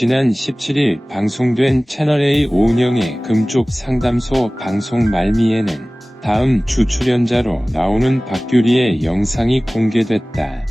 지난 17일 방송된 채널A 오은영의 금쪽 상담소 방송 말미에는 다음 주 출연자로 나오는 박규리의 영상이 공개됐다.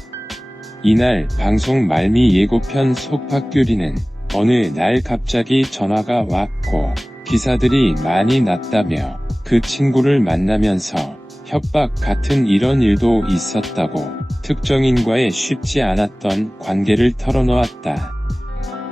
이날 방송 말미 예고편 속 박규리는 어느 날 갑자기 전화가 왔고 기사들이 많이 났다며 그 친구를 만나면서 협박 같은 이런 일도 있었다고 특정인과의 쉽지 않았던 관계를 털어놓았다.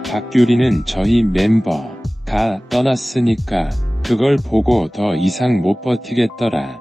박규리는 저희 멤버가 떠났으니까 그걸 보고 더 이상 못 버티겠더라.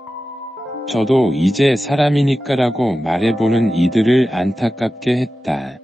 저도 이제 사람이니까라고 말해보는 이들을 안타깝게 했다.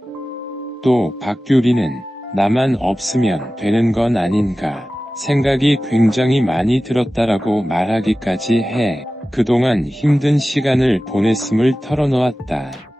또 박규리는 나만 없으면 되는 건 아닌가 생각이 굉장히 많이 들었다라고 말하기까지 해 그동안 힘든 시간을 보냈음을 털어놓았다.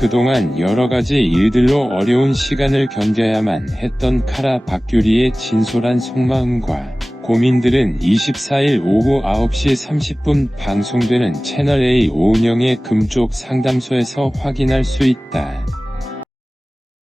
그동안 여러 가지 일들로 어려운 시간을 견뎌야만 했던 카라 박규리의 진솔한 속마음과 고민들은 24일 오후 9시 30분 방송되는 채널A 오은영의 금쪽 상담소에서 확인할 수 있다.